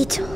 ディジョン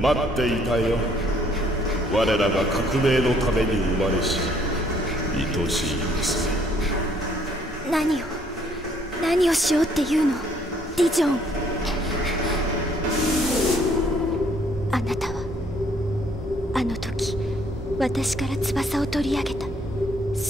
待っていたよ。我らが革命のために生まれし愛しい娘何を何をしようっていうの？ディジョン。あなたはあの時私から翼を取り上げた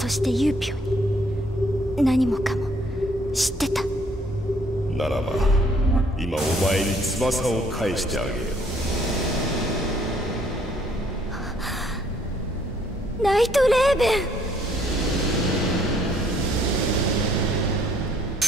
そしてユーピョに何もかも知ってた。ならば今お前に翼を返してあげよう。ナイトレーベン。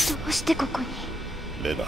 どうしてここに？レナ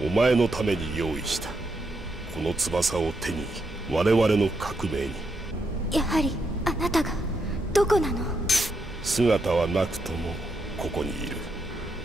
お前のために用意した。この翼を手に我々の革命に。やはりあなたがどこなの？姿はなくともここにいる。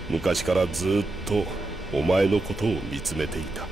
昔からずっとお前のことを見つめていた。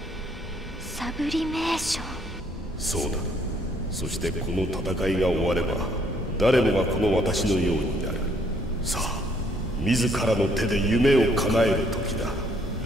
サブリメーション。そうだ。そしてこの戦いが終われば誰もがこの私のようになる。さあ自らの手で夢を叶える時だ。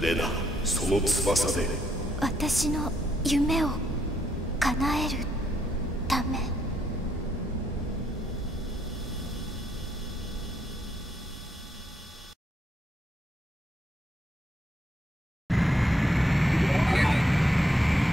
レナその翼で。私の夢を叶えるため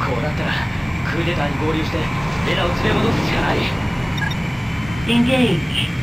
こうなったらクーデターに合流してエラを連れ戻すしかない Engage.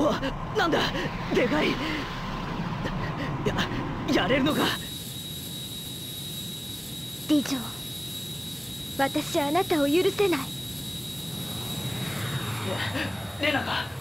顔なんだでかい。ややれるのか。理事長私あなたを許せない。レナが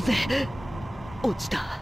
ぜ落ちた。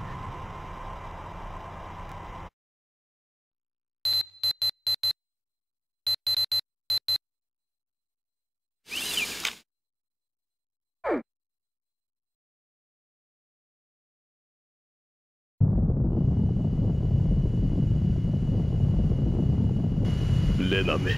レナめ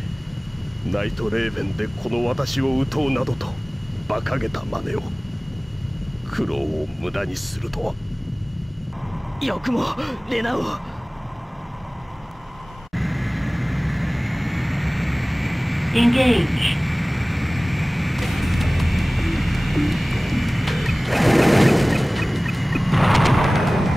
ナイトレーベンでこの私を撃とうなどと馬鹿げた真似を。苦労を無駄にするとよくもレナを Engage.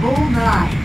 Bullseye.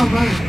Missile alert.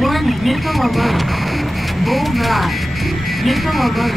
Warning, missile alert. Bullseye. Missile alert.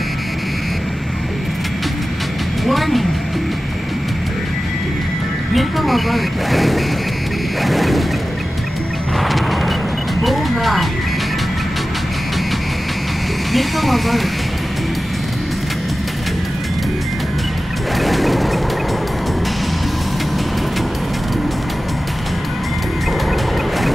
Warning. Missile alert. Bullseye. Missile alert.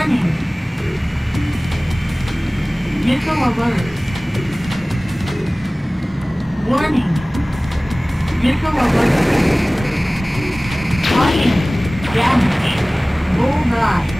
Warning. Missile alert. Warning. Missile alert. Caution. Damage. Bullseye.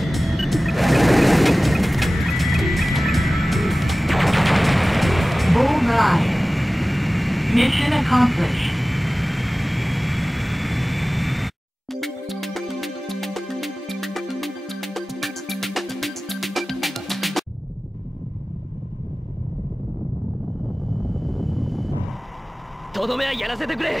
とどめはやらせてくれ。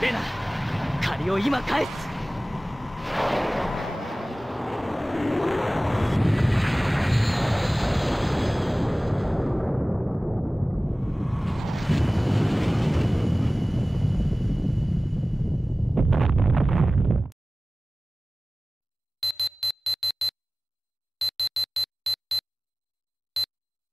レナ借りを今返す。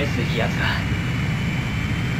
返すべき奴が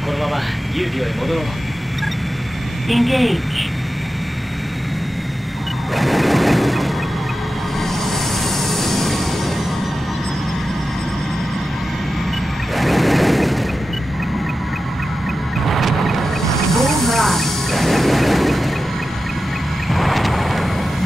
このままユービオへ戻ろう Engage. Bullseye.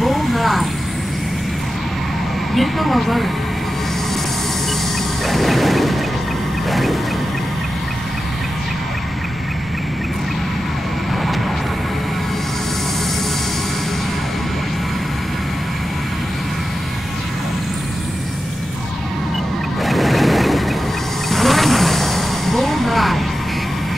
Bullseye. Missile alert.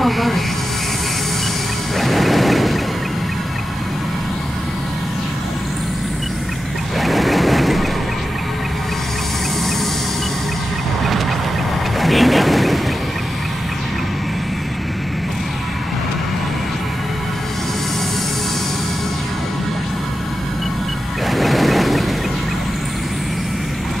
Yellow alert.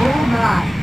Hold on.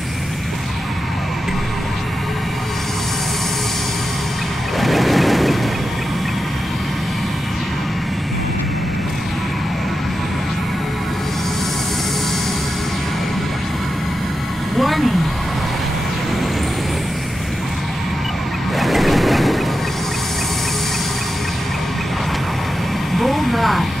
lá.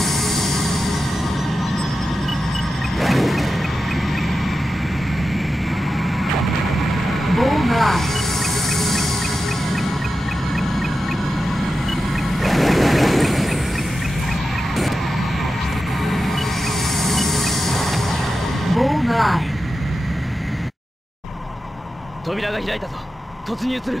突入する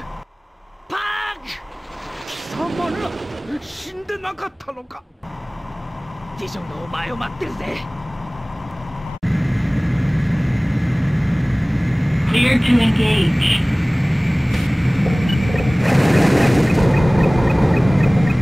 パーク貴様ら死んでなかったのかディションがお前を待ってるぜ Clear to engage.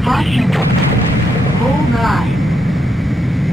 Caution. Bullseye.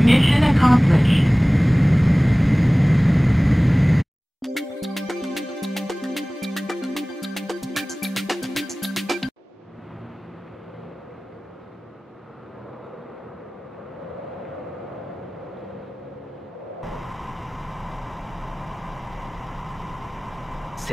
Mission accomplished.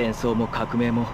戦争も革命も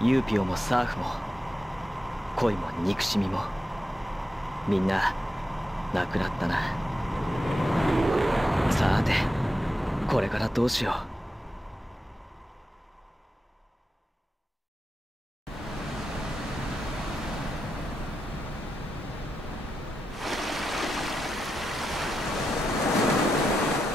ユーピオもサーフも恋も憎しみもみんな亡くなったな。さてこれからどうしよう。